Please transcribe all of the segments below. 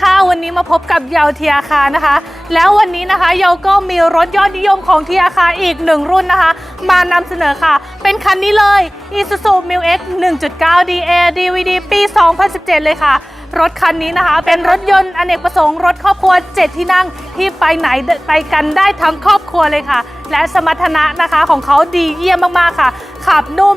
ค่ะ วันนี้มาพบกับเยาวเทียคานะคะ แล้ววันนี้นะคะเยาวก็มีรถยอดนิยมของเทียคาอีกหนึ่งรุ่นนะคะ มานำเสนอค่ะ เป็นคันนี้เลย Isuzu m i l X 1.9 DA DVD ปี 2017 เลยค่ะ รถคันนี้นะคะ เป็นรถยนต์อเนกประสงค์รถครอบครัว 7 ที่นั่งที่ไปไหนไปกันได้ทั้งครอบครัวเลยค่ะ และสมรรถนะนะคะของเขาดีเยี่ยมมากๆค่ะ ขับนุ่ม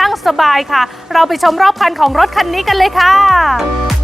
นั่งสบายค่ะ เราไปชมรอบคันของรถคันนี้กันเลยค่ะ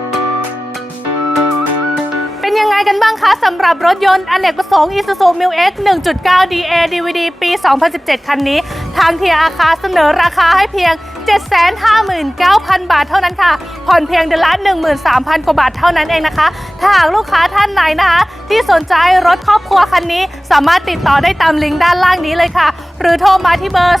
กันบ้างคะสำหรับรถยนต์อเนกประสงค์ Isuzu m i l X 1.9 DA DVD ปี 2017 คันนี้ ทางเทียอาคาเสนอราคาให้เพียง 759,000 บาทเท่านั้นค่ะ ผ่อนเพียงเดือนละ 13,000 กว่าบาทเท่านั้นเองนะคะ ถ้าหากลูกค้าท่านไหนนะคะ ที่สนใจรถครอบครัวคันนี้ สามารถติดต่อได้ตามลิงก์ด้านล่างนี้เลยค่ะ หรือโทรมาที่เบอร์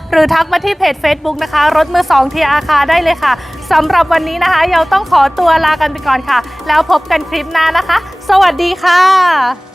0894433774 หรือทักมาที่เพจ Facebook นะคะ รถมือ2เทียอาคาได้เลยค่ะสำหรับวันนี้นะคะเราต้องขอตัวลากันไปก่อนค่ะ แล้วพบกันคลิปหน้านะคะ สวัสดีค่ะ